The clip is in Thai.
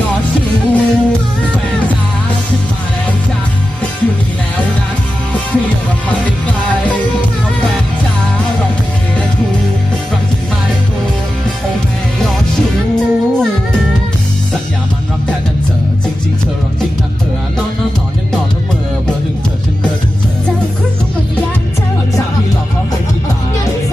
ยอดชูแฟนจ้าขึ้มาแล้วจ้าอยู่นี่แล้วนะเที่ยวกับมาดิ